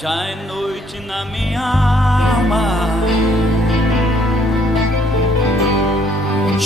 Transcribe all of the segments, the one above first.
Já é noite na minha alma.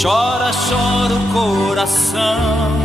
Chora, chora o coração.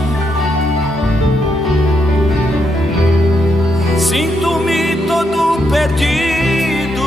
Sinto-me todo perdido.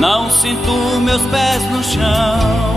Não sinto meus pés no chão.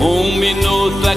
Um minuto é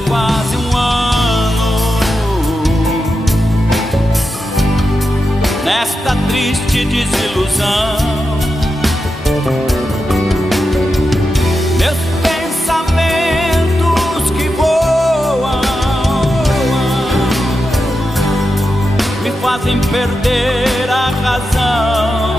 fazem perder a razão.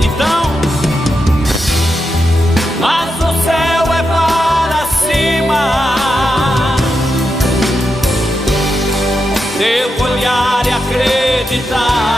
Então, mas o céu é para cima. Devo olhar e acreditar.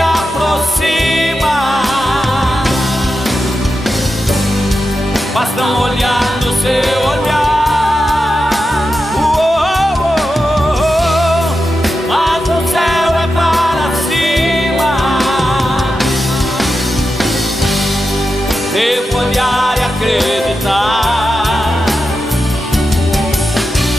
aproxima. Basta olhar no seu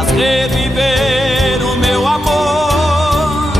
faz reviver o meu amor.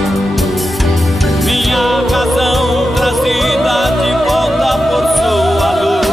Minha razão trazida de volta por sua luz.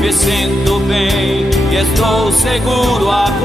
Me sinto bem e estou seguro agora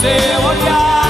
seu olhar.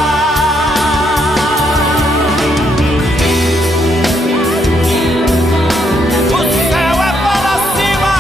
O céu é para cima.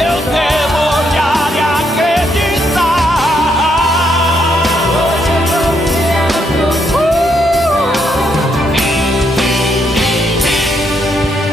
Eu devo olhar e acreditar.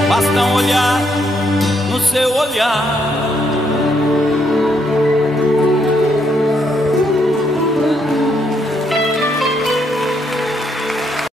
Basta um olhar no seu olhar.